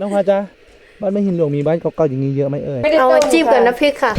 น้องพาจ้าบ้านไม่หินหลวงมีบ้านเก่าๆอย่างนี้เยอะไหมเอ่ย เอามาจิ้มกับน้ำพริกค่ะ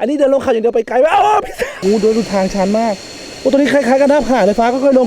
อันนี้เดินลงเขาอย่างเดียวไปไกลไปอ้าวพี่โอ้โหเดินดูทางชันมาก โอ้ตัวนี้คล้ายๆกันหน้าผาเลยฟ้าก็ค่อยๆลง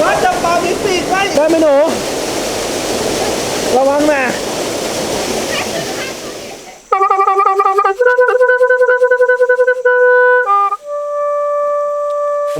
ว่าจับปลามีปีกไว้ได้ไหมหนู ระวังนะ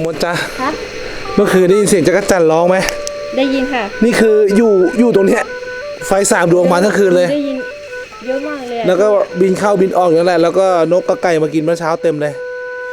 มดจ้าฮะเมื่อคืนได้ยินเสียงจักรจันทร์ร้องไหม ได้ยินค่ะนี่คืออยู่อยู่ตรงเนี้ยไฟสามดวงมาทั้งคืนเลย ได้ยินเยอะมากเลยอะแล้วก็บินเข้าบินออกอย่างนั้นแหละแล้วก็นกกระไก่มากินเมื่อเช้าเต็มเลย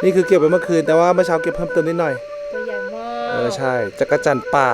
นี่คือเก็บไปเมื่อคืนแต่ว่าเมื่อเช้าเก็บเพิ่มเติมนิดหน่อยตัวใหญ่มากเออใช่จักรจันทร์ป่า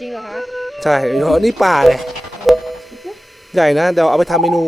จริงเหรอคะใช่เพราะนี่ป่าเลยใหญ่นะเดี๋ยวเอาไปทำเมนู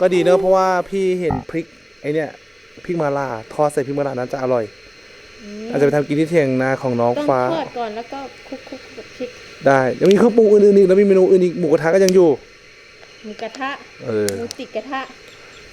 ก็ดีเนอะเพราะว่าพี่เห็นพริกไอเนี่ยพริกมาลาทอดใส่พริกมาลานั้นจะอร่อย อาจจะไปทำกินที่เทียงนาของน้องต้องฟ้า ทอดก่อนแล้วก็คลุกๆกับพริกได้ยังมีเครื่องปรุงอื่นๆอีกแล้วมีเมนูอื่นอีกหมูกระทะก็ยังอยู่ หมูกระทะเออ หมูติดกระทะ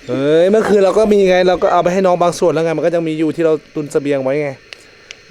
เอ้ยเมื่อคืนเราก็มีไงเราก็เอาไปให้น้องบางส่วนแล้วไงมันก็ยังมีอยู่ที่เราตุนเสบียงไว้ไง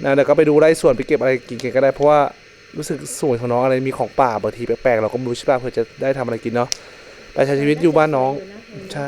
นะเดี๋ยวก็ไปดูไร่ส่วนไปเก็บอะไรกินกันก็ได้เพราะว่ารู้สึกสวยของน้องอะไรมีของป่าบางทีแปลกๆเราก็ไม่รู้ใช่ป่ะเพื่อจะได้ทำอะไรกินเนาะไปใช้ชีวิตอยู่บ้านน้อง ใช่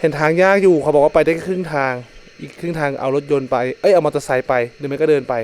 เห็นทางยากอยู่เขาบอกว่าไปได้แค่ครึ่งทาง อีกครึ่งทางเอารถยนต์ไปเอ้ยเอามอเตอร์ไซค์ไปหรือไม่ก็เดินไป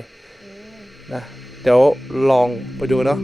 นะเดี๋ยวลองไปดูเนาะ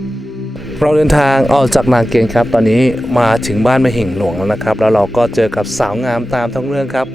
เราเดินทางออกจากนาเกณฑ์ครับ ตอนนี้มาถึงบ้านแม่หิ่งหลวงแล้วนะครับ แล้วเราก็เจอกับสาวงามตามท้องเรื่องครับ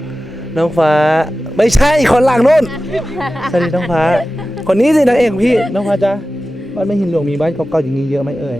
น้องฟ้าไม่ใช่คนหลังนู่นสวัสดีน้องฟ้า คนนี้สินางเอกของพี่น้องฟ้าจ้าบ้านแม่หิ่งหลวงมีบ้านเก่าๆอย่างนี้เยอะไหมเอ่ย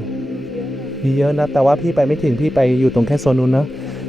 มีเยอะนะแต่ว่าพี่ไปไม่ถึงพี่ไปอยู่ตรงแค่โซนนู้นเนอะ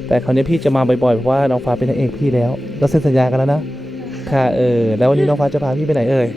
แต่คราวนี้พี่จะมาบ่อยๆเพราะว่าน้องฟ้าเป็นนางเอกพี่แล้วเราเซ็นสัญญากันแล้วนะค่ะเออแล้ววันนี้น้องฟ้าจะพาพี่ไปไหนเอ่ย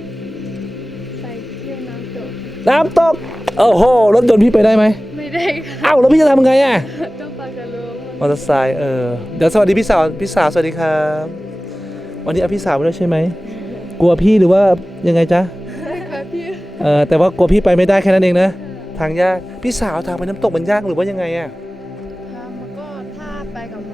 ไปเที่ยวน้ำตกน้ำตกโอ้โหรถยนต์พี่ไปได้ไหมไม่ได้ค่ะอ้าวแล้วพี่จะทำยังไงอะต้องไปกับลุงมอเตอร์ไซค์เออเดี๋ยวสวัสดีพี่สาวพี่สาวสวัสดีครับ วันนี้เอาพี่สาวมาด้วยใช่ไหมกลัวพี่หรือว่ายังไงจ๊ะค่ะพี่เออแต่ว่ากลัวพี่ไปไม่ได้แค่นั้นเองนะทางยากพี่สาวทางไปน้ำตกมันยากหรือว่ายังไงอะค่ะ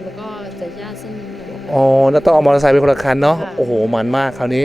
ดอยมันก็จะยากเส้นนิดหน่อย อ๋อแล้วต้องเอามอเตอร์ไซค์ไปคนละคันเนาะค่ะ โอ้โหมันมากคราวนี้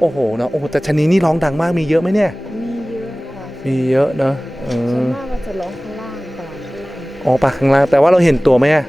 โอ้โหเนาะโอ้โหแต่ชะนีนี่ร้องดังมากมีเยอะไหมเนี่ยมีเยอะค่ะมีเยอะเนาะเอส่วนอมากมันจะร้องข้างล่างตลาดข้างล่างอ๋อปากข้างล่างแต่ว่าเราเห็นตัวไหมอะ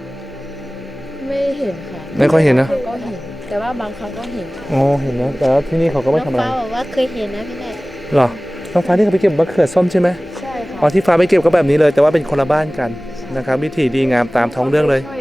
ไม่เห็นค่ะไม่ค่อยเห็นนะบางครั้งก็เห็น แต่ว่าบางครั้งก็เห็นอ๋อเห็นนะแต่ว่าที่นี่เขาก็ไม่ทำอะไรน้องฟ้าบอกว่าเคยเห็นนะพี่แม่หรอน้องฟ้าที่เขาไปเก็บมะเขือส้มใช่ไหมใช่อ๋อค่ะที่ฟ้าไปเก็บก็แบบนี้เลย แต่ว่าเป็นคนละบ้านกันนะครับวิธีดีงามตามท้องเรื่องเลยใช่ค่ะอันนี้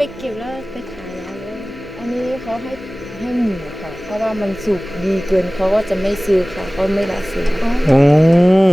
ไปเก็บแล้วไปขายแล้วเลยอันนี้เขาให้ให้หมูค่ะ เพราะว่ามันสุกดีเกินเขาก็จะไม่ซื้อค่ะเขาไม่รับซื้อออ๋อ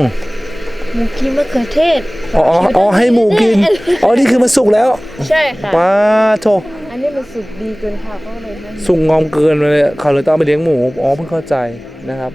หมูกินมะเขือเทศอ๋ออ๋ออ๋อให้หมูกิน อ๋อ นี่คือมันสุกแล้ว ใช่ค่ะป้าโถอันนี้มันสุกดีเกินค่ะเขาเลยให้หมูสุกงอมเกินเลยเขาเลยต้องเอาไปเลี้ยงหมู อ๋อเพิ่งเข้าใจนะครับ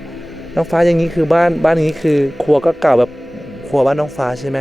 น้องฟ้าอย่างนี้คือบ้านบ้านนี้คือ ครัวก็เก่าแบบครัวบ้านน้องฟ้าใช่ไหม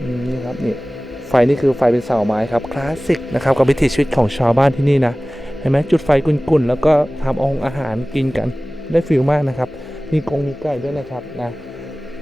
อืมนี่ครับนี่ไฟนี่คือไฟเป็นเสาไม้ครับคลาสสิกนะครับกับวิถีชีวิตของชาวบ้านที่นี่นะเห็นไหมจุดไฟกุ่นๆแล้วก็ทำองอาหารกินกันได้ฟิลมากนะครับ มีกงมีไก่ด้วยนะครับนะ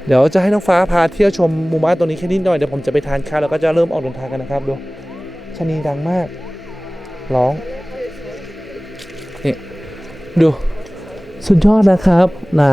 เดี๋ยวจะให้น้องฟ้าพาเที่ยวชมหมู่บ้านตรงนี้แค่นิดหน่อยเดี๋ยวผมจะไปทานข้าวแล้วก็จะเริ่มออกเดินทางกันนะครับดูชนีดังมากร้องนี่ดูสุดยอดนะครับนะ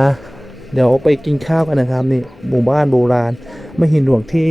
เดี๋ยวไปกินข้าวกันนะครับนี่หมู่บ้านโบราณไม่หินหลวงที่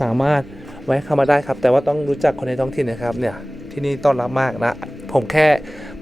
สามารถ แวะเข้ามาได้ครับ แต่ว่าต้องรู้จักคนในท้องถิ่นนะครับเนี่ยที่นี่ต้อนรับมากนะ ผมแค่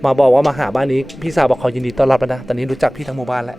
มาบอกว่ามาหาบ้านนี้พี่สาวบอกเขายินดีต้อนรับแล้วนะตอนนี้รู้จักพี่ทั้งหมู่บ้านแล้ว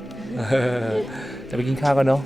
จะไปกินข้าวกันเนาะ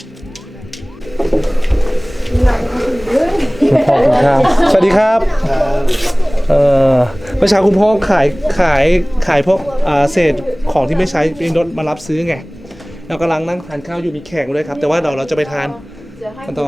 คุณพ่อกินข้าวสวัสดีครับเอ่อเมื่อเช้าคุณพ่อขายขายขายพวกอ่าเศษของที่ไม่ใช้เป็นรถมารับซื้อไงเรากำลังนั่งทานข้าวอยู่มีแขกด้วยครับ แต่ว่าเราเราจะไปทานกันต่อ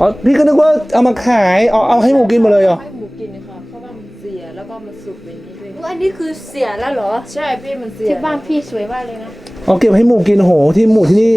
อ๋อพี่ก็นึกว่าเอามาขายเอาเอาให้หมูกินหมาเลยเหรอ ให้หมูกินค่ะเพราะว่ามันเสียแล้วก็มันสุกแบบนี้ด้วยอันนี้คือเสียแล้วเหรอ ใช่พี่มันเสียที่บ้านพี่สวยมากเลยนะ เอาเก็บให้หมูกินโหที่หมูที่นี่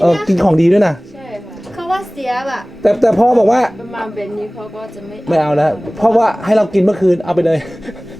เออกินของดีด้วยนะใช่ค่ะเขาว่าเสียแบบแต่แต่พ่อบอกว่าประมาณแบบนี้เขาก็จะไม่ไม่เอาแล้วเพราะว่าให้เรากินเมื่อคืนเอาไปเลย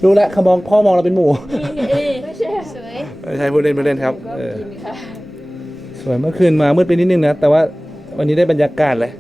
รู้แล้วเขามองพ่อมองเราเป็นหมูไม่ใช่สวยเออใช่พูดเล่นพูดเล่นครับก็เออกินค่ะสวยเมื่อคืนมามืดไปนิดนึงนะแต่ว่าวันนี้ได้บรรยากาศเลย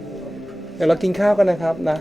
เดี๋ยวเรากินข้าวกันนะครับนะ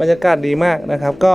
บรรยากาศดีมากนะครับ ก็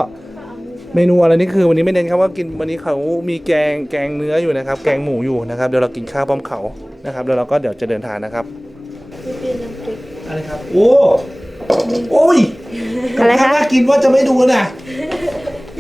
เมนูอะไรนี่คือวันนี้ไม่เน้นครับว่ากินวันนี้เขามีแกงแกงเนื้ออยู่นะครับ แกงหมูอยู่นะครับเดี๋ยวเรากินข้าวพร้อมเขานะครับแล้วเราก็เดี๋ยวจะเดินทางนะครับพี่เป็นน้ำพริกอะไรครับโอ้โอ้ยอะไรคะน่ากินว่าจะไม่ดูนะ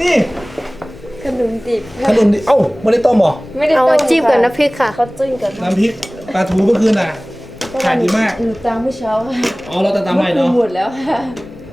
นี่ขนมจีบขนมนี่เอ้าไม่ได้ต้มเหรอไม่ได้เอาต้มจิ้มกับน้ำพริกค่ะ เขาจิ้มกับน้ำพริกปลาทูเมื่อคืนน่ะ ขายดีมาก หนูตามเมื่อเช้าค่ะอ๋อเราตามใหม่เนาะหมดแล้วค่ะ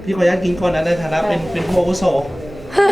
พี่ขออนุญาตกินก่อนนะในฐานะเป็นเป็นผู้อาวุโส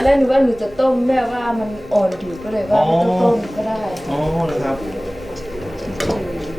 แล้วหนูว่าหนูจะต้มแม่ว่ามันอ่อนอยู่ก็เลยว่าไม่ต้องต้มก็ได้ อ๋อนะครับ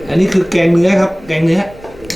อันนี้คือแกงเนื้อครับ แกงเนื้อ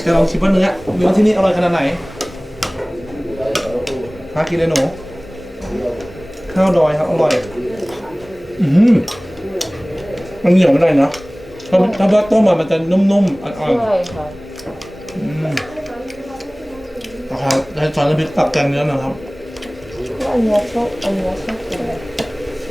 จะลองชิมว่าเนื้อเนื้อที่นี่อร่อยขนาดไหนพากินเลยหนูข้าวดอยครับอร่อย อืมมันเหนียวไม่ได้เนาะ ถ้าถ้าว่าต้มอะมันจะนุ่มๆอ่อนใช่ค่ะๆอืมต่อครับให้ซอสน้ำพริกตับแกงเนื้อหนะครับว่าอันเนี้ยชอบอันเนี้ยชอบกิน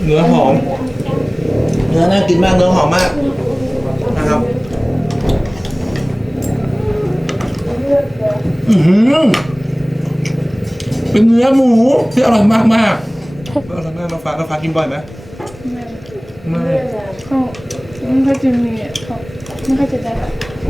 เนื้อหอม เนื้อน่ากินมาก เนื้อหอมมากนะครับ อือหือเป็นเนื้อหมูที่อร่อยมากมากๆอร่อยมากเราฟ้าเราฟ้ากินบ่อยไหมไม่เขาไม่ค่อยจะมีอะเขาไม่ค่อยจะได้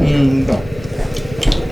อืมแบบ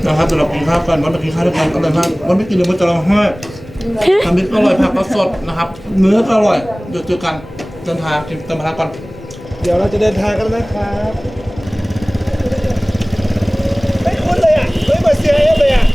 นะครับเดี๋ยวเรากินข้าวกันวันไปกินข้าวด้วยกันอร่อยมากวันไม่กินเลยมันจะร้องไห้ทำพริกอร่อยผักก็สดนะครับ เนื้อก็อร่อยเดี๋ยวเจอกันเดินทางกินเติมพลังก่อนเดี๋ยวเราจะเดินทางกันแล้วนะครับไม่คุ้นเลยอะไม่เหมือนเซียเอฟเลยอะ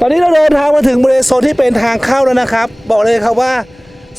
ตอนนี้เราเดินทางมาถึงบริเวณโซนที่เป็นทางเข้าแล้วนะครับ บอกเลยครับว่า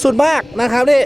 สุดมากนะครับนี่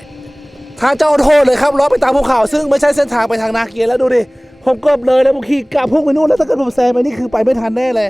ทางเจ้าโทษเลยครับล้อไปตามภูเขาซึ่งไม่ใช่เส้นทางไปทางนาเกียร์แล้วดูดิผมเกือบเลยแล้วผมขี่กลับพุ่งไปนู่นแล้วถ้าเกิดผมแซงไปนี่คือไปไม่ทันแน่เลย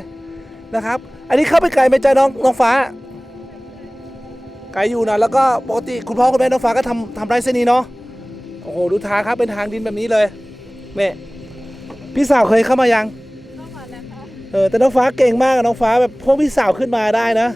นะครับ อันนี้เข้าไปไกลไหมจ๊ะน้องน้องฟ้าไกลอยู่นะแล้วก็ปกติคุณพ่อคุณแม่น้องฟ้าก็ทำทำไรเส้นนี้เนาะโอ้โหดูทางครับเป็นทางดินแบบนี้เลยเนี่ยพี่สาวเคยเข้ามายังเออแต่น้องฟ้าเก่งมากอะน้องฟ้าแบบพวกพี่สาวขึ้นมาได้นะ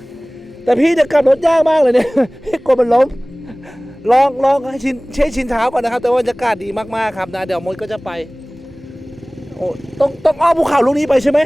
แต่พี่จะกลับรถยากมากเลยเนี่ยพี่กลัวมันล้ม ลองลองให้ชินเช่ชินเท้าก่อนนะครับ แต่ว่าบรรยากาศดีมากๆครับนะเดี๋ยวมดก็จะไปโอ้ต้องต้องอ้อมภูเขาลูกนี้ไปใช่ไหม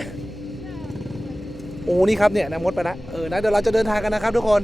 โอ้นี่ครับเนี่ยนะมดไปละเออนะเดี๋ยวเราจะเดินทางกันนะครับทุกคน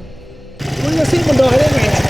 มึงจะซิ่งบนดอยได้ไงเนี่ย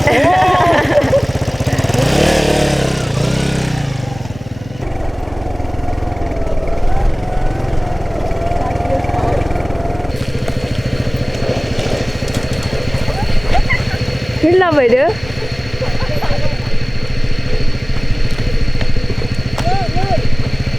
ขึ้นเราไปเด้อ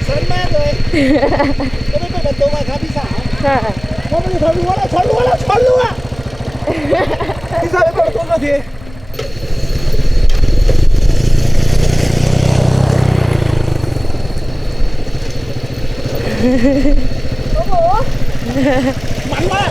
เซินมา กเลยก็ไม่เปิดประตูมาครับพี่สาวค่ะเพราะมันชนรั้วแล้วชนรั้วแล้วชนรั้วพี่สาวไปเปิดประตูมาทีมันมาก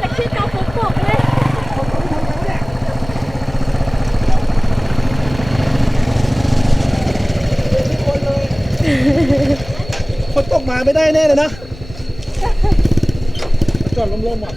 แต่ขึ้นกาฝนตกเลย ฝนตก มาไม่ได้แน่เลยนะจอดลมๆอะ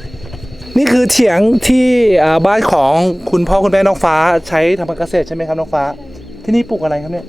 นี่คือเถียงที่อ่าบ้านของคุณพ่อคุณแม่น้องฟ้าใช้ทำการเกษตรใช่ไหมครับน้องฟ้า ที่นี่ปลูกอะไรครับเนี่ย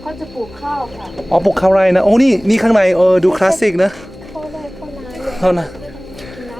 เขาจะปลูกข้าวค่ะอ๋อปลูกข้าวไร่นะโอ้นี่นี่ข้างในเออดูคลาสสิกนะเข้าได้เข้าน้ำเลยเท่านะ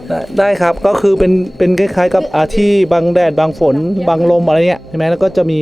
ได้ได้ครับก็คือเป็นเป็นคล้ายๆกับอาที่บังแดดบังฝนบังลมอะไรเนี่ยใช่ไหมแล้วก็จะมี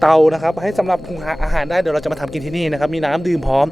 เอ่อเตานะครับให้สำหรับหุงหาอาหารได้เดี๋ยวเราจะมาทำกินที่นี่นะครับมีน้ำดื่มพร้อม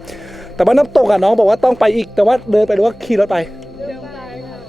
แต่ว่าน้ำตกอะน้องบอกว่าต้องไปอีกแต่ว่าเดินไปหรือว่าขี่รถไป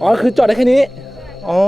อ๋อคือจอดได้แค่นี้อ๋อ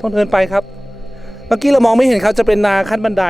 ต้องเดินไปครับ เมื่อกี้เรามองไม่เห็นครับจะเป็นนาขั้นบันได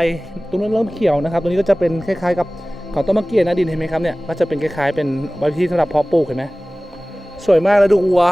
ตรงนั้นเริ่มเขียวนะครับตรงนี้ก็จะเป็นคล้ายๆกับเขาต้นมะเกียนะดินเห็นไหมครับเนี่ยก็จะเป็นคล้ายๆเป็นไว้ที่สำหรับเพาะปลูกเห็นไหมสวยมากแล้วดูวัว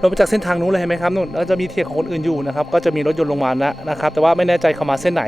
เราไปจากเส้นทางนู้นเลยเห็นไหมครับนู่นแล้วจะมีเทียของคนอื่นอยู่นะครับ ก็จะมีรถยนต์ลงมาแล้วนะครับ แต่ว่าไม่แน่ใจเขามาเส้นไหน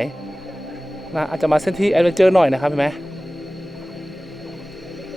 นะอาจจะมาเส้นที่แอดเวนเจอร์หน่อยนะครับเห็นไหม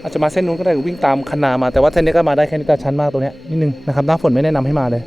อาจจะมาเส้นนู้นก็ได้วิ่งตามคันนามาแต่ว่าเส้นนี้ก็มาได้แค่นี้ต่ชันมากตรงเนี้ยนิดนึงนะครับหน้าฝนไม่แนะนำให้มาเลย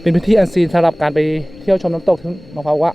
เป็นพื้นที่อันซีนสำหรับการไปเที่ยวชมน้ำตกที่น้องฟ้าว่า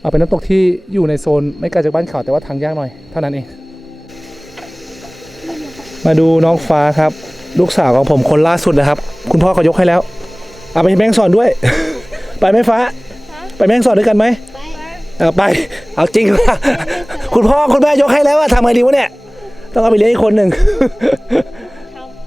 เอาเป็นน้ำตกที่อยู่ในโซนไม่ไกลจากบ้านเขาแต่ว่าทางยากหน่อยเท่านั้นเองมาดูน้องฟ้าครับ ลูกสาวของผมคนล่าสุดนะครับ คุณพ่อก็ยกให้แล้ว เอาไปแม่งสอนด้วย ไปไหมฟ้า ไปแม่งสอนด้วยกันไหมไปเออไป เอาจริงว่าคุณพ่อคุณแม่ยกให้แล้วว่าทำไงดีวะเนี่ย ต้องเอาไปเลี้ยงอีกคนหนึ่ง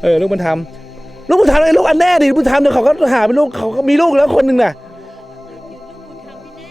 เออลูกมันทำลูกบุญธรรมเลยลูกอันแน่ดิบุญธรรมเดี๋ยวเขาก็หาเป็นลูกเขาก็มีลูกแล้วคนหนึ่งน่ะ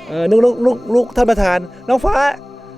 เออลูกลูกลูกลูกท่านประธาน น้องฟ้า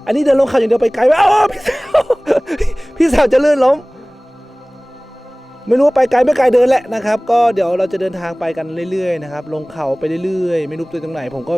อันนี้เดินลงเขาอย่างเดียวไปไกลไหมอ้าวพี่สาวพี่สาวจะลื่นล้ม ไม่รู้ว่าไปไกลไม่ไกลเดินแหละนะครับ ก็เดี๋ยวเราจะเดินทางไปกันเรื่อยๆนะครับ ลงเขาไปเรื่อยๆ ไม่รู้ไปตรงไหน ผมก็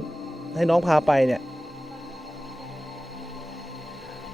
ให้น้องพาไปเนี่ย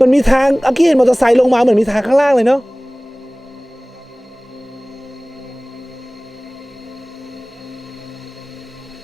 มันมีทางอากี้เห็นมอเตอร์ไซค์ลงมาเหมือนมีทางข้างล่างเลยเนาะ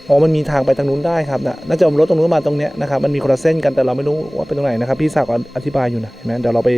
อ๋อมันมีทางไปทางนู้นได้ครับนะน่าจะรถตรงนู้นมาตรงเนี้ยนะครับ มันมีคนละเส้นกันแต่เราไม่รู้ว่าเป็นตรงไหนนะครับ พี่สาวก็อธิบายอยู่นะ เห็นไหมเดี๋ยวเราไป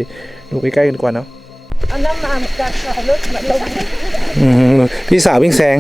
ดูใกล้ๆกันกว่าเนาะ เอาน้ำมันจากรถมาลงอืมพี่สาววิ่งแซง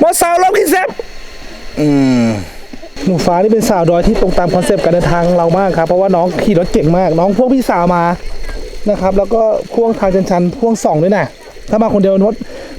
มอสาวลบขึ้นแซมอืมหนูฟ้านี่เป็นสาวดอยที่ตรงตามคอนเซปต์การเดินทางเรามากครับ เพราะว่าน้องขี่รถเก่งมาก น้องพวกพี่สาวมานะครับ แล้วก็พ่วงทางชันๆพ่วงสองด้วยนะถ้ามาคนเดียวมด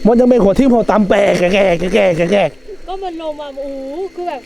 มดยังเป็นหัวที่มหัวตามแปะแก่แก่แก่แก่แก่แก่ก็มันลงมาโอ้โหคือแบบ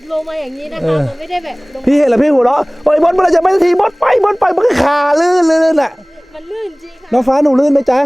มันลงมาอย่างนี้นะเอคะอมันไม่ได้แบบลงพี่เห็นแล้วพี่หัวเราะโอ้ยมดเมื่อไหรจะไปสักทีมดไปมดไปมันก็ขาลื่นลื่นอะ มันลื่นจริงค่ะน้องฟ้าหนูลื่นไหมจ๊ะ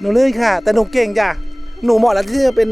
หนูลื่นค่ะ แต่หนูเก่งจ้ะหนูเหมาะแล้วที่จะเป็น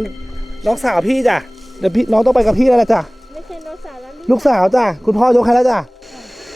น้องสาวพี่จ้ะเดี๋ยวพี่น้องต้องไปกับพี่แล้วล่ะจ้ะไม่ใช่น้องสาวแล้วลูกสาวจ้ะคุณพ่อยกให้แล้วจ้ะ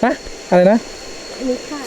ฮะอะไรนะนี่ค่ะ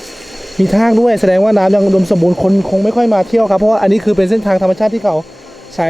มีทางด้วยแสดงว่าน้ำยังอุดมสมบูรณ์คนคงไม่ค่อยมาเที่ยวครับเพราะว่าอันนี้คือเป็นเส้นทางธรรมชาติที่เขาใช้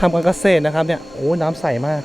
ทำการเกษตรนะครับเนี่ยโอ้น้ำใสมาก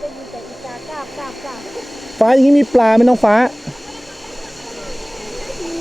ได้ยินแต่อีกากราบกราบกราบฟ้าอย่างนี้มีปลาไหมน้องฟ้าอืม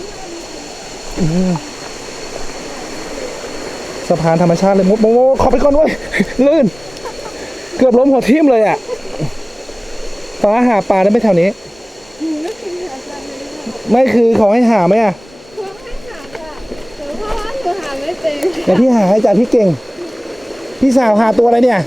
สะพานธรรมชาติเลยมดโมโมขอไปก่อนด้วยลื่น เกือบล้มหัวทิ่มเลยอะฟ้าหาปลาได้ไหมแถวนี้ ไม่คือเขาให้หาไหมอะเพราะให้หาค่ะแต่ว่าว่าหนูหาไม่เป็นเดี๋ยวพี่หาให้จ่าพี่เก่ง พี่สาวหาตัวอะไรเนี่ย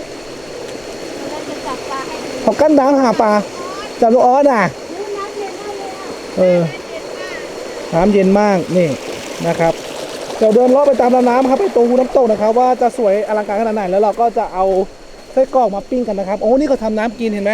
เราจะจับปลาให้ดูเขากั้นน้ำหาปลาจับลูกออสอะดูน้ำเย็นมากเลยอะเออน้ำเย็นมากนี่ นะครับเดี๋ยวเดินเลาะไปตามลำน้ำครับไปตรงน้ำตกนะครับ ว่าจะสวยอลังการขนาดไหนแล้วเราก็จะเอาไส้กรอกมาปิ้งกันนะครับโอ้นี่เขาทำน้ำกินเห็นไหม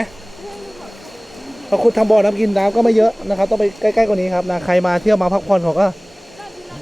เขาขุดทำบ่อน้ำกินน้ำก็ไม่เยอะนะครับ ต้องไปใกล้ๆกว่านี้ครับนะใครมาเที่ยวมาพักผ่อนเขาก็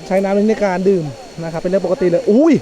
ใช้น้ำในการดื่มนะครับ เป็นเรื่องปกติเลยอุ้ย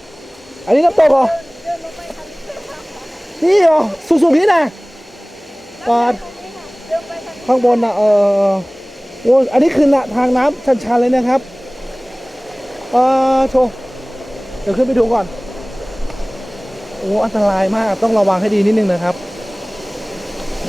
อันนี้น้ำตกเหรอนี่เหรอสูงๆนี่นะปอดข้างบนนะเออโอ้อันนี้คือนะทางน้ำชันๆเลยนะครับ เออโชว์เดี๋ยวขึ้นไปดูก่อน โอ้อันตรายมากต้องระวังให้ดีนิดนึงนะครับ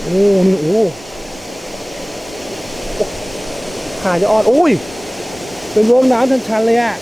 โอ้นี่โอ้ขาจะอ่อนโอ้ย เป็นวงน้ำชันๆเลยอะ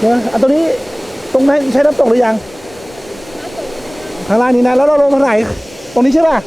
เนอะอันตรงนี้ตรงนั้นใช้น้ำตกหรือยังข้างล่างนี้นะแล้วเราลงทางไหน ตรงนี้ใช่ป่ะ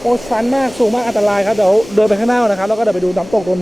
โอ้ชันมากสูงมากอันตรายครับเดี๋ยวเดินไปข้างหน้านะครับ แล้วก็เดี๋ยวไปดูน้ำตกตร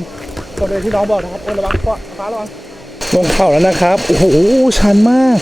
งตรงเดินที่น้องบอกนะครับโอ้ระวังฟ้าฟ้าระวังลงเขาแล้วนะครับ โอ้โห ชันมาก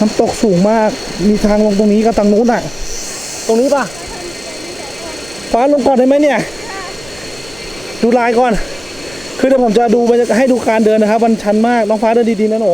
น้ำตกสูงมาก มีทางลงตรงนี้กับทางนู้นอะ ตรงนี้ป่ะ ฟ้าลงก่อนได้ไหมเนี่ย ดูลายก่อน คือเดี๋ยวผมจะดูบรรยากาศให้ดูการเดินนะครับ มันชันมาก น้องฟ้าเดินดีๆนะหนู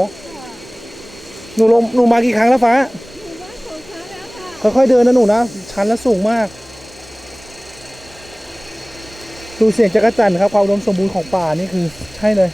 หนูลงหนูมากี่ครั้งแล้วฟ้า ค่อยๆเดินนะหนูนะ ชันและสูงมาก ดูเสียงจักรจันทร์ครับความอุดมสมบูรณ์ของป่านี่คือใช่เลย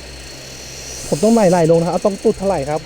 ผมต้องไหลๆลงนะครับเอาต้องตุดถลายครับ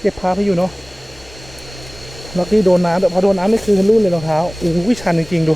เก็บพาไปอยู่เนาะแล้วที่โดนน้ำแต่พอโดนน้ำนี่คือลื่นเลยรองเท้าโอ้โหชันจริงๆดู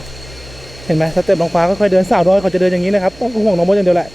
เห็นไหมสเต็ปน้องฟ้าค่อยๆเดินสาวดอยเขาจะเดินอย่างนี้นะครับต้องห่วงน้องมดอย่างเดียวแหละ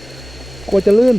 กลัวจะลื่น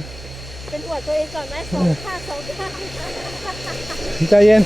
เป็นอวดตัวเองก่อนไหมสองข้างสองข้างใจเย็น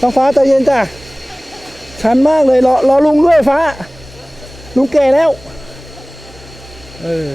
น้องฟ้าใจเย็นจ้ะชันมากเลยรอรอลุงด้วยฟ้าลุงแก่แล้ว เออ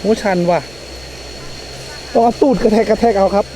โอ้ชันว่ะ ต้องเอาตูดกระแทกกระแทกเอาครับ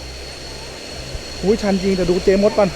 อุ้ยชันจริงแต่ดูเจมดก่อน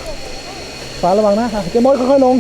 ฟ้าระวังนะเจมดค่อยๆลง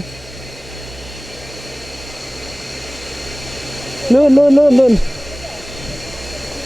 ลื่นลื่นลื่นลื่น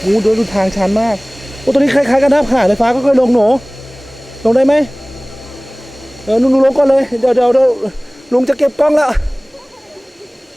โอ้ดูดูทางชันมากโอ้ตัวนี้คล้ายๆกันหน้าผาเลยฟ้าค่อยๆลงหนูลงได้ไหมเออลุงลุงลงก่อนเลยเดี๋ยวเดี๋ยวเดี๋ยวลุงจะเก็บกล้องแล้ว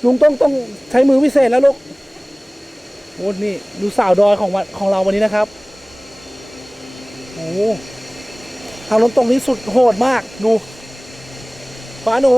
ลุงต้องต้องใช้มือพิเศษแล้วลูก โอ้นี่ดูสาวดอยของวันของเราวันนี้นะครับ โอ้ทางลงตรงนี้สุดโหดมากดูฟ้าหนู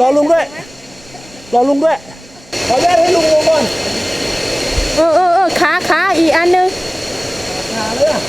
รอลุงด้วยรอลุงด้วย ขออนุญาตให้ลุงลงก่อนเออเออเออขาขาอีกอันหนึงเลยอะ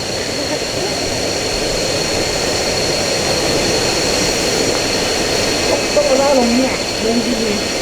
ต้องเอาหน้าลงเนี่ยลงดีๆ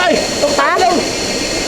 ลยต้องตาเร็ว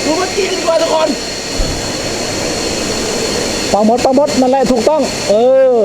ดูมันกินดีกว่าทุกคนปลาหมดปลาหมดนั่นแหละถูกต้อง เออ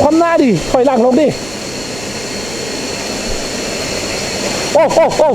ความหน้าดิถอยหลังลงดิ โอ้โอ้โอ้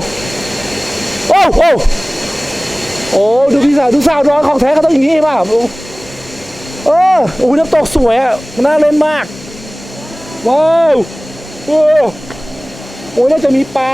โอ้โอ้โอ้ดูพี่สาวดูสาวร้อนของแท้เขาต้องอย่างนี้ป่ะโอ้เออโอ้โหน้ำตกสวยอะน่าเล่นมาก ว้าว โอ้ โอ้ยน่าจะมีปลา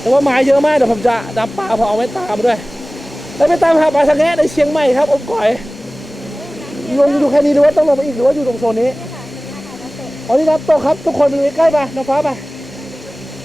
แต่ว่าไม้เยอะมากเดี๋ยวผมจะดับปลาพอเอาไว้ตามด้วย แล้วไปตามหาปลาสังแงะในเชียงใหม่ครับอมก่อย ลงอยู่แค่นี้หรือว่าต้องลงไปอีกหรือว่าอยู่ตรงโซนนี้อ๋อนี่น้ำตกครับ ทุกคนไปดูใกล้ๆไปน้องฟ้าไป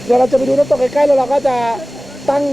เดี๋ยวเราจะไปดูน้ำตกใกล้ๆแล้วเราก็จะตั้ง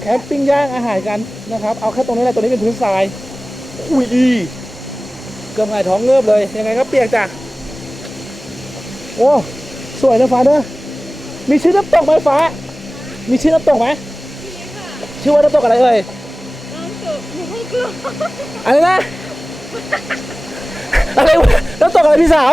แคมปิ้งย่างอาหารกันนะครับ เอาแค่ตรงนี้แหละตรงนี้เป็นพื้นทรายอุ้ยดีเกือบหงายท้องเงือบเลยยังไงก็เปียกจ้ะโอ้สวยนะฟ้าเด้อ มีชื่อน้ำตกไหมฟ้า มีชื่อน้ำตกไหมชื่อว่าน้ำตกอะไรเอ่ยน้ำตกหนูก็กลัวอะไรนะ อะไรวะน้ำตกอะไรพี่สาว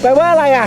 แปลว่าอะไรอะ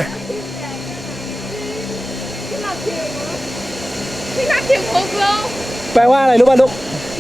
ที่มาเทียงที่มาเทียงหกโลแปลว่าอะไรรู้ป่ะลูก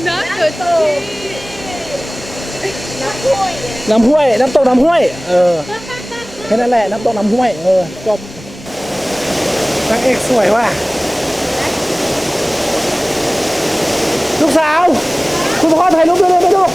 น้ำเกิดที่น้ำห้วย น้ำห้วย น้ำตกน้ำห้วย เออ แค่นั้นแหละ น้ำตกน้ำห้วย เออจบ นางเอกสวยว่ะ ลูกสาว คุณพ่อถ่ายรูปด้วยได้ไหมลูก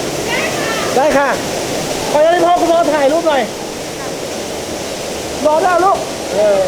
ได้ค่ะ ขออนุญาตให้พ่อคุณพ่อถ่ายรูปหน่อย รอได้ลูก เออ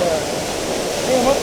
นี่ครับ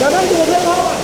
จะนั่งดูเพื่อนเขาอะ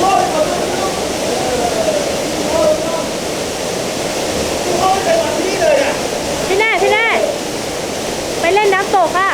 โอ้ยขอบคุณลูกโอ้ยพ่อไม่เคยมาที่นี่เลยอะ พี่แน่พี่แน่ไปเล่นน้ำตกอะ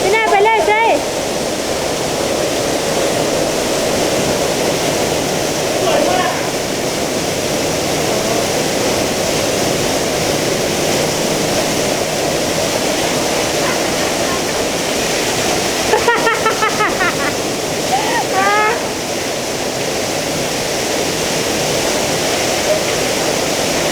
พี่แน่ไปเล่นสิ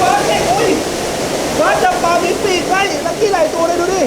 ฟ้าเก่งอุ้ยฟ้าจับปลามีปีกไว้ลักกี้หลายตัวเลยดูดิ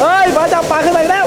เฮ้ยฟ้าจับปลาขึ้นมาอีกแล้ว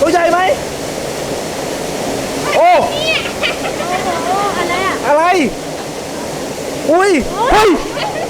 ตัวใหญ่ไหม โอ้ โอ้อะไรอะ อะไร อุ้ยเฮ้ย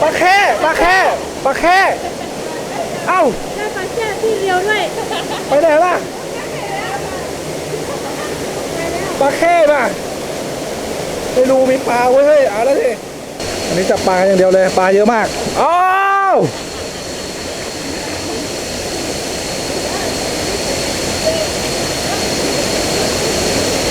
ปลาแค่ปลาแค่ปลาแค่เอ้า ได้ปลาแช่ที่เรียวด้วย ไปไหนล่ะปลาแค่ป่ะไม่รู้มีปลาเว้ยเฮ้ยเอาแล้วสิอันนี้จับปลาอย่าง เยวเลยปลาเยอะมาก อ้าว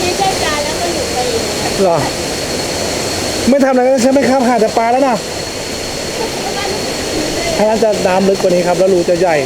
นี่ได้ปลาแล้วก็หลุดไปอีกเหรอ ไม่ทำอะไรก็ใช่ไหมครับหาแต่ปลาแล้วนะถ้างั้นจะน้ำลึกกว่านี้ครับ แล้วรูจะใหญ่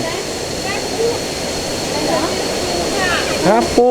ฮะปู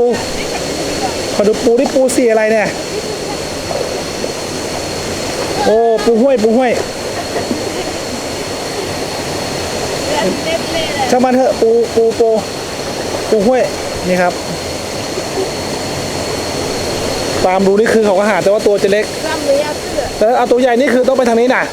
ขอดูปูที่ปูสีอะไรเนี่ย โอ้ปูห้วยปูห้วยช่างมันเถอะปูปูปูปูห้วยนี่ครับตามดูนี่คือเขาก็หาแต่ว่าตัวจะเล็กแต่เอาตัวใหญ่นี่คือต้องไปทางนี้นะ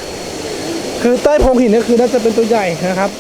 คือใต้โพรงหินนี่คือน่าจะเป็นตัวใหญ่นะครับ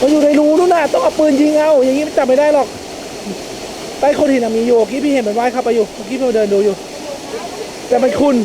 มันอยู่ในรูนู่นน่ะต้องเอาปืนยิงเอาอย่างนี้มันจับไม่ได้หรอกใต้โคนหินมีอยู่กี้พี่เห็นมันว่ายเข้าไปอยู่กี้พี่มาเดินดูอยู่ แต่มันขุ่น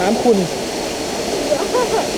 น้ำขุ่น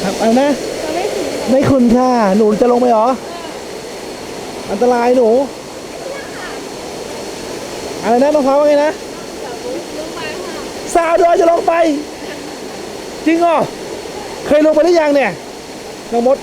ครับเอานะไม่ขุ่นค่ะ หนูจะลงไปเหรอ อันตรายหนู อะไรนะน้องฟ้าว่าไงนะสาวดอยจะลงไป จริงเหรอ เคยลงไปหรือยังเนี่ย น้องมด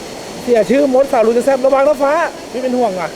เสียชื่อมดสาวรูจะแซบระวังน้องฟ้า ไม่เป็นห่วงอะ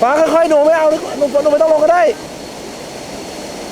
ฟ้าค่อยๆหนูไม่เอาหนูหนูหนูไม่ต้องลงก็ได้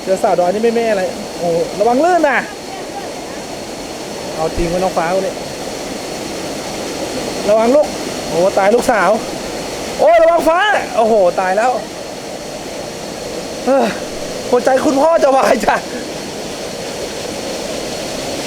เจอสาวดอยนี่ไม่แม่อะไร โอ้ระวังลื่นนะเอาจริงไว้น้องฟ้าคนนี้ระวังลูกโอ้ตายลูกสาว โอ้ระวังฟ้า โอ้โห ตายแล้วหัวใจคุณพ่อจะวายจ้ะ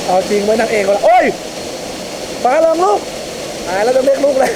เอาจริงไว้นางเอกก่อนละโอ้ยฟ้าระวังลูกตายแล้วจะเรียกลูกเลย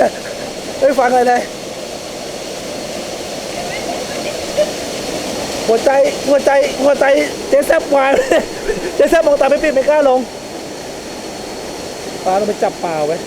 ไม่ฟังอะไรเลย หัวใจหัวใจหัวใจเจ๊แซบวายเจ๊แซบมองตาไม่ปิดไม่กล้าลงฟ้าต้องไปจับเปล่าไว้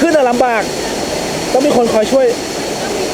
ขึ้นอะลำบาก ต้องมีคนคอยช่วย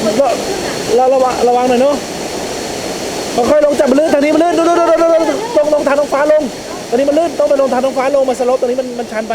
เราเราระวังระวังหน่อยเนาะค่อยลงจับมันลื่นทางนี้มันลื่นดูดูดูดูดูดูลงลงทางท้องฟ้าลงตอนนี้มันลื่นต้องไปลงทางท้องฟ้าลงมาสลบตรงนี้มันมันชันไป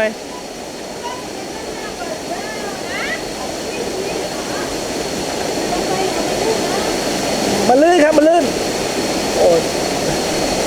มันลื่น ครับมันลื่น โอ้ย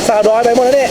สาวดอยไปหมดแล้วเนี่ย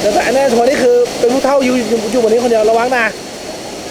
แต่แต่อันนี้ทัวนี่คือเป็นผู้เท่าอยู่อยู่อยู่บนนี้คนเดียวระวังนะ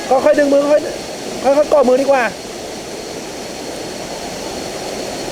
ก็ค่อยดึงมือค่อยค่อยค่อยกอดมือดีกว่า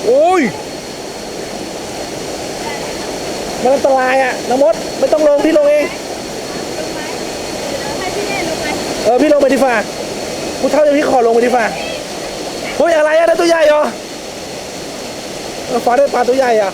โอ้ย มันอันตรายอะน้ำมดไม่ต้องลงพี่ลงเอง เออพี่ลงไปดีฝ่าผู้เท่าอย่างพี่ขอลงไปดีฝ่าเฮ้ยอะไรอะได้ตัวใหญ่เหรอ ฟ้าได้ปลาตัวใหญ่อะ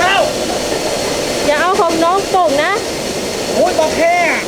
ข้าวอย่าเอาของน้องตกนะ โอ้ยปลาแค่อะ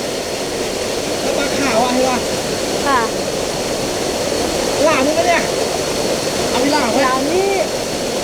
แล้วปลาขาวอะเห็นป่ะค่ะหลามนี่ปะเนี่ย เอาไปหลามไว้หลามนี่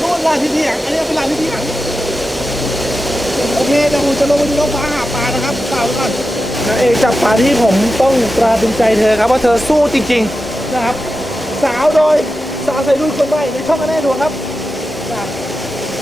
นู่นหลามที่เถียงอันนี้เอาไปหลามที่เถียง โอเคเดี๋ยวผมจะลงไปดูน้องฟ้าหาปลานะครับเปล่าไว้ก่อนนางเอกจับปลาที่ผมต้องตราตรึงใจเธอครับว่าเธอสู้จริงๆนะครับ สาวโดยสาวใส่ลุยคนใหม่ในช่องกันแน่ดวงครับนะ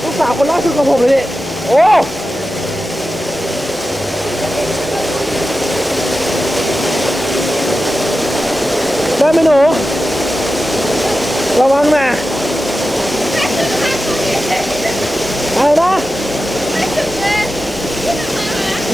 ลูกสาวคนล่าสุดของผมเลยนี่โอ้ได้ไหมหนูระวังนะอะไรนะ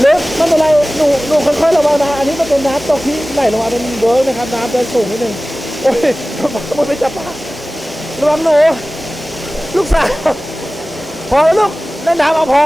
ลึกไม่เป็นไรหนูหนูค่อยๆระวังนะอันนี้มันเป็นน้ำตกที่ไหลลงมาเป็นเวิร์กนะครับ น้ำจะสูงนิดนึงโอ้ยมันไม่จับปลาระวังหนูลูกสาวพอแล้วลูกเล่นน้ำเอาพอ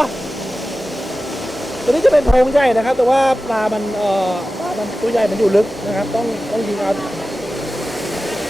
ตัวนี้จะเป็นโพรงใหญ่นะครับ แต่ว่าปลามันเอ่อปลามันตัวใหญ่มันอยู่ลึกนะครับ ต้องต้องยิงเอา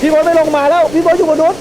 พี่บอลไม่ลงมาแล้ว พี่บอลอยู่บนนู้น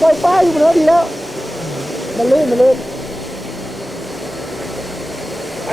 ปล่อยป้าอยู่บนนู้นดีแล้ว มันลื่นมันลื่น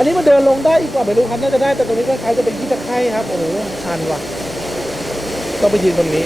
อันนี้มันเดินลงได้อีกกว่าไม่รู้ครับน่าจะได้แต่ตรงนี้ก็คล้ายจะเป็นที่ตะไคร่ครับโอ้โหชันว่ะต้องไปยืนตรงนี้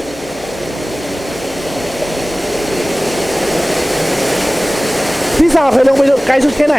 พี่สาวเคยลงไปไกลสุดแค่ไหน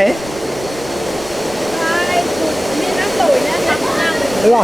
ใช่สุดมีน้ำตุ๋ยนะน้ำน้ำหรอ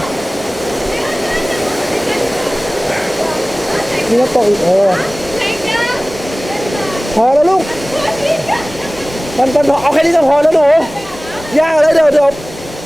นี่ก็ตกอีกโอ้ไหนจ้าพอแล้วลูกมันมันพอเอาแค่นี้ก็พอแล้วหนู ย่างแล้วเดี๋ยวเดี๋ยว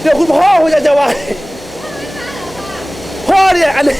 เดี๋ยวคุณพ่อคุณจะจะวายพ่อเนี่ยอันนี้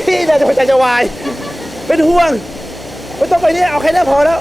พี่เนี่ยจะจะจะวาย เป็นห่วงไม่ต้องไปเนี่ยเอาแค่นี้พอแล้ว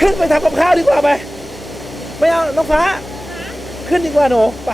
ขึ้นไปทำกับข้าวดีกว่าไปไม่เอาน้องฟ้า ขึ้นดีกว่าหนูไป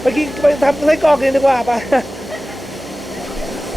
ไปกินไปทำไส้กรอกกินดีกว่าไป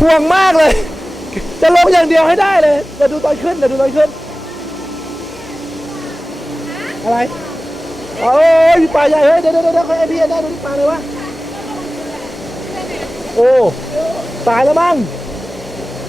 ห่วงมากเลย จะลงอย่างเดียวให้ได้เลยเดี๋ยวดูตอนขึ้นเดี๋ยวดูตอนขึ้น อะไร โอ้ยปลาใหญ่เฮ้ยเดี๋ยวเดี๋ยวเดี๋ยวไอพี่ได้ดูปลาเลยวะโอ้ตายแล้วมั้ง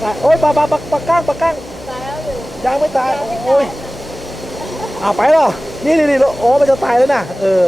ตายโอ้ยปลาปลาปลาปลาก้างปลาก้างตายแล้วอยู่ยังไม่ตายโอ้ยเอาไปเหรอนี่นี่นี่โอ้มันจะตายแล้วน่ะเออ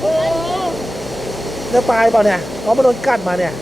โอ้จะตายเปล่าเนี่ยเพราะมันโดนกัดมาเนี่ย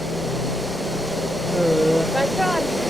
เออ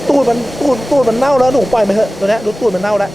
ตูดมันตูดตูดมันเน่าแล้วหนูปล่อยมันเถอะตัวนี้ดูตูดมันเน่าแล้ว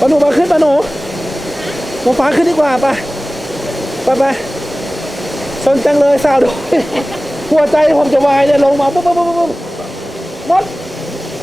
ปลาหนูมาขึ้นปลาหนูลงฟ้าขึ้นดีกว่าปไปไปสนจังเลยสาวด้วยหัวใจผมจะวายเนี่ยลงมาปุ๊บปุ๊บปุ๊บปุ๊บมด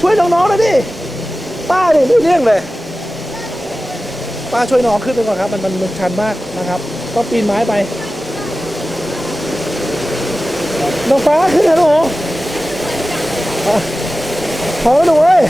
ช่วยน้องๆหน่อยดิป้าดิไม่เรื่องเลยป้าช่วยน้องขึ้นไปก่อนครับ มันมันมันชันมากนะครับต้องปีนไม้ไปน้องฟ้าขึ้นนะหนูจอะพร้อมหนูเว้ย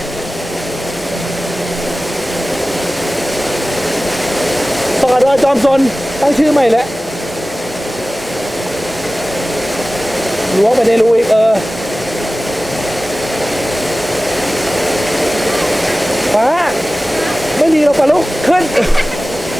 ต่อดอยจอมซนตั้งชื่อใหม่แล้วล้วงไปในรูอีกเออฟ้าไม่ดีหรอกปะลูกขึ้น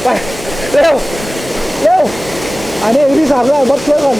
ไปเร็วเร็วอันนี้พี่สามแล้วบดช่วยก่อน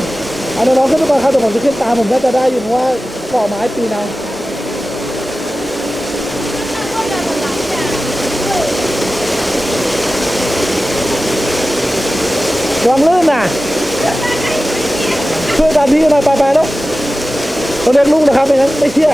อันน้องๆขึ้นไปก่อนครับแต่ผมจะขึ้นตามผมน่าจะได้อยู่เพราะว่าเกาะไม้ปีนเอาระวังลื่นน่ะ ช่วยตามพี่กันหน่อยไปไปแล้วต้องเรียกลูกนะครับไม่งั้นไม่เชื่อ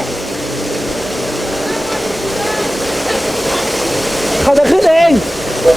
เขาจะขึ้นเอง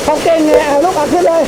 เขาเก่งไงเอาลูกอะขึ้นเลย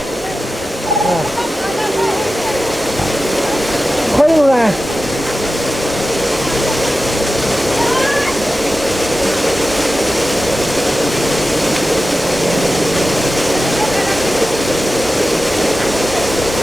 ค่อยดูนะ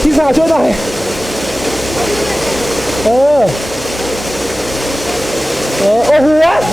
พี่สาวช่วยหน่อย เออ เออ โอ้โห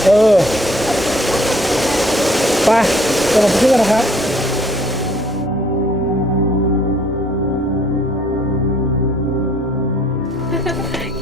เออ ไปเดี๋ยวผมขึ้นกันนะครับ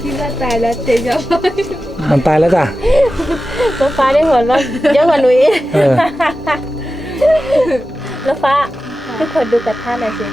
คิดว่าตายแล้วเจ๊จะมันตายแล้วจ้ะน้องฟ้าได้หัวเราะเยอะกว่าหนูอีกเออน้องฟ้าทุกคนดูกระทะหน่อยสิ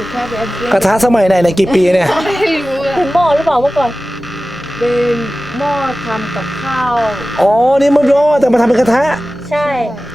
ดูกระทะแบบกระทะสมัยไหนในกี่ปีเนี่ย ไม่รู้อะเป็นหม้อหรือเปล่าเมื่อก่อน เป็นหม้อทำกับข้าวอ๋อ นี่มันร้อแต่มาทำเป็นกระทะ ใช่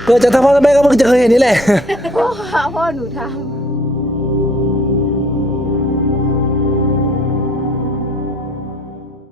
เกิดจากทางพ่อและแม่ก็เพิ่งจะเคยเห็นนี่แหละ พ่อพ่อหนูทำ